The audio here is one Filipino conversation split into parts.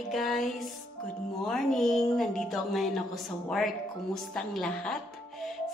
Hi guys! Good morning! Nandito ngayon ako sa work. Kumusta ang lahat?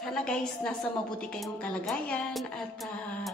Sana guys, nasa mabuti kayong kalagayan at ah,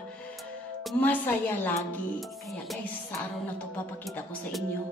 masaya lagi. Kaya guys, sa araw na to papakita ko sa inyo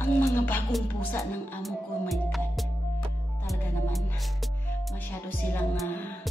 ang mga bagong pusa ng amo ko. My God! Talaga naman, masyado silang ah,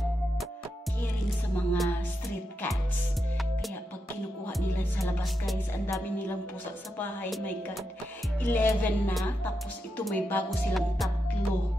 caring sa mga street cats. Kaya pag kinukuha nila sa labas guys, ang dami nilang pusa sa bahay. My God! 11 na. Tapos ito may bago silang tatlo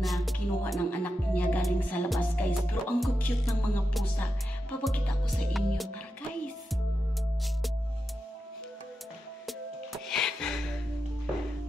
na kinuha ng anak niya galing sa labas guys. Pero ang cute ng mga pusa. Papakita ko sa inyo. Tara guys!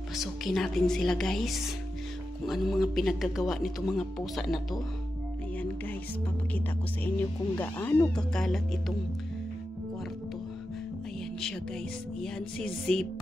Pasukin natin sila guys. Kung anong mga pinaggagawa nito mga pusa na to. Ayan guys, papakita ko sa inyo kung gaano kakalat itong kwarto. Ayan siya guys. Ayan si Zip.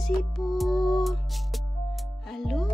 Kuku Zipo. Halo.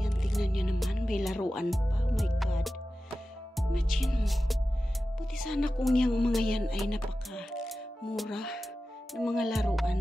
Yan, tingnan nyo naman. May laruan pa. Oh my God. Imagine mo. Buti sana kung yung mga yan ay napaka mura ng mga laruan.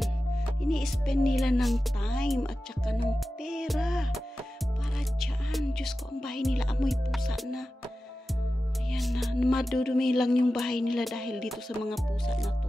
Ini-spend nila ng time at saka ng pera para dyan. Diyos ko, ang bahay nila amoy pusa na. Ayan na, madudumi lang yung bahay nila dahil dito sa mga pusa na to.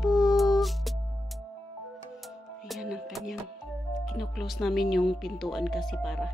Zipo! Ayan ang kanyang kino-close namin yung pintuan kasi para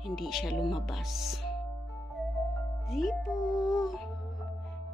hindi siya lumabas. Zipo!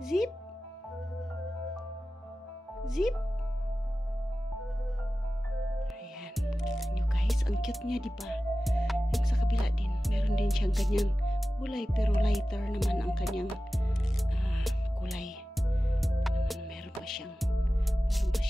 Zip! Zip! Ayan, kita nyo guys, ang cute niya, di ba? Yung sa kabila din, meron din siyang ganyang kulay, pero lighter naman ang kanyang ah, kulay.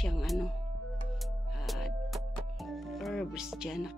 Siyang ano, ah, herbs dyan na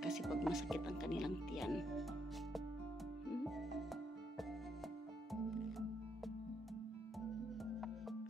kasi pag masakit ang kanilang tiyan. Hmm?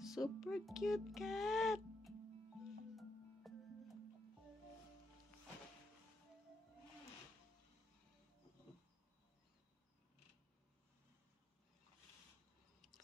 Super cute cat!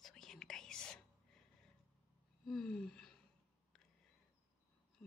So, yan guys. Hmm.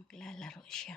Ancla La Rocha.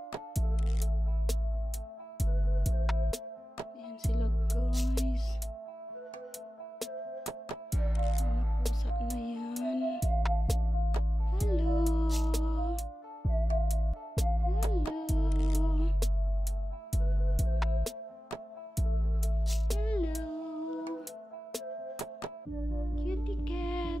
Cutie cat.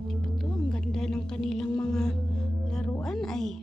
Pati pa to, ang ganda ng kanilang mga laruan ay.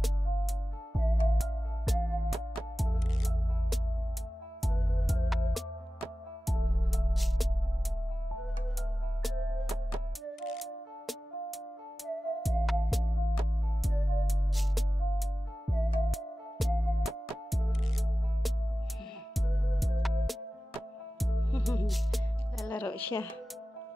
Lalaro siya.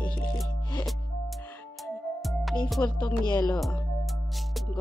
Playful tong yellow. Tong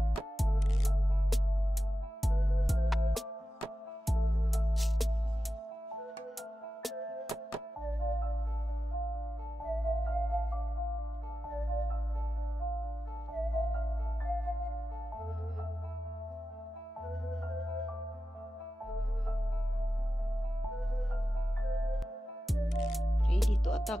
di ditotok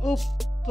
gitu, up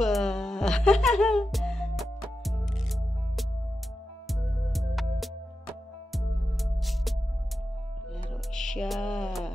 Naruh Syah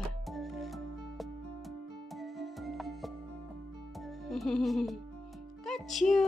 Kacu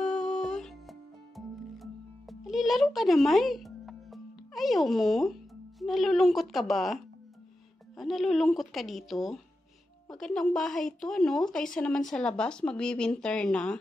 Alilaro ka naman. Ayaw mo. Nalulungkot ka ba? Nalulungkot ka dito? Magandang bahay to, ano? Kaysa naman sa labas, magwi-winter na.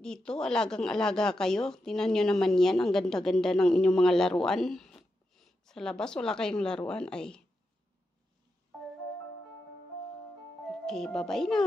Dito, alagang-alaga kayo. Tinan nyo naman yan. Ang ganda-ganda ng inyong mga laruan. Sa labas, wala kayong laruan. Ay. Okay, bye-bye na.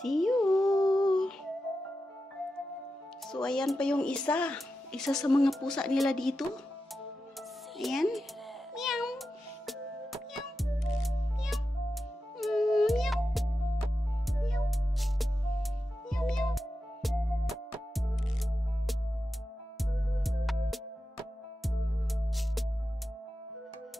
See you. So, ayan pa yung isa. Isa sa mga pusa nila dito. Ayan. Meow,